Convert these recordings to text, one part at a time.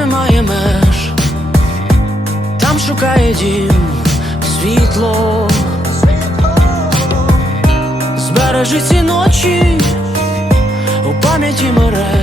немає меж, там шукає дім світло, Збережи ці ночі у пам'яті мереж.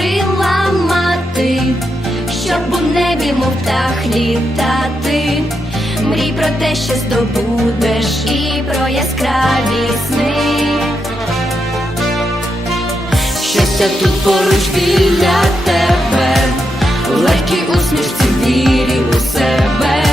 крила мати, щоб у небі, мов птах літати, мрій про те, що здобудеш, і про яскраві сни. Щастя тут поруч біля тебе, легкій усмішці вірі у себе.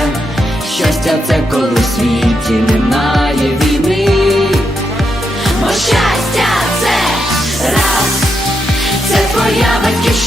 Щастя, це коли в світі немає війни.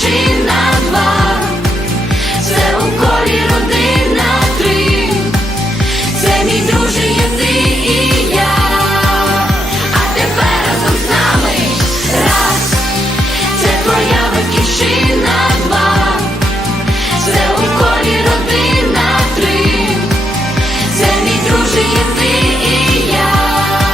Батьківщина.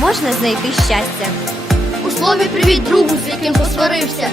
Можна знайти щастя. У слові привіт другу, з яким посварився.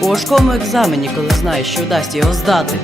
У важкому екзамені, коли знаєш, що вдасться його здати.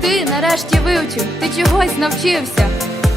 Ти нарешті вивчив, ти чогось навчився.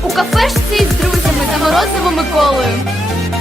У кафешці з друзями за морозивом Миколою.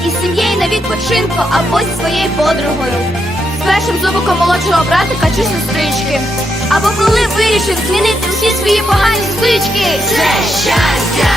І з сім'єю на відпочинку або зі своєю подругою. З першим зубиком молодшого братика чи сестрички. Або коли вирішив змінити всі свої погані звички. Це щастя!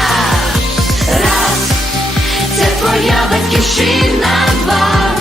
це твоя батьківщина два.